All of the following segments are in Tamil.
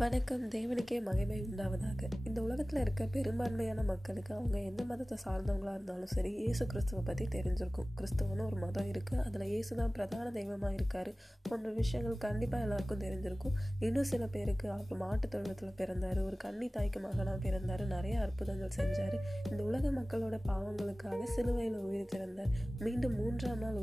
வணக்கம். தேவனுக்கே மகிமை உண்டாவதாக. இந்த உலகத்தில் இருக்க பெரும்பான்மையான மக்களுக்கு அவங்க எந்த மதத்தை சார்ந்தவங்களாக இருந்தாலும் சரி இயேசு கிறிஸ்துவை பற்றி தெரிஞ்சிருக்கும். கிறிஸ்துவன்னு ஒரு மதம் இருக்குது அதில் இயேசு தான் பிரதான தெய்வமாக இருக்கார். போன்ற விஷயங்கள் கண்டிப்பாக எல்லாருக்கும் தெரிஞ்சிருக்கும். இன்னும் சில பேருக்கு அவர் மாட்டு தொழிலத்தில் பிறந்தார். ஒரு கன்னி தாய்க்கு மகனாக பிறந்தார். நிறைய அற்புதங்கள் செஞ்சார். இந்த உலக மக்களோட பாவங்களுக்காக சிலுவையில் உயிர் திறந்தார். மீண்டும் மூன்றாம் நாள்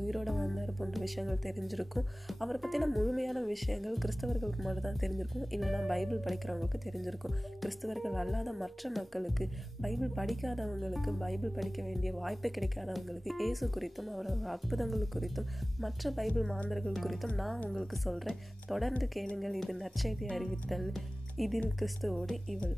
உயிரோட வந்தார் போன்ற விஷயங்கள் தெரிஞ்சிருக்கும். அவரை பற்றின முழுமையான விஷயங்கள் கிறிஸ்தவர்களுக்கு மட்டும் தான் தெரிஞ்சிருக்கும். இல்லைனா பைபிள் படிக்கிறவங்களுக்கு தெரிஞ்சிருக்கும். கிறிஸ்தவர்கள் அல்லாத மற்ற மக்களுக்கு பைபிள் படிக்காதவங்களுக்கு பைபிள் படிக்க வேண்டிய வாய்ப்பு கிடைக்காதவங்களுக்கு இயேசு குறித்தும் அவரோட அற்புதங்கள் குறித்தும் மற்ற பைபிள் மாந்தர்கள் குறித்தும் நான் உங்களுக்கு சொல்கிறேன் தொடர்ந்து கேளுங்கள். இது நற்செய்தி அறிவித்தல். இதில் கிறிஸ்துவோடு இவள்.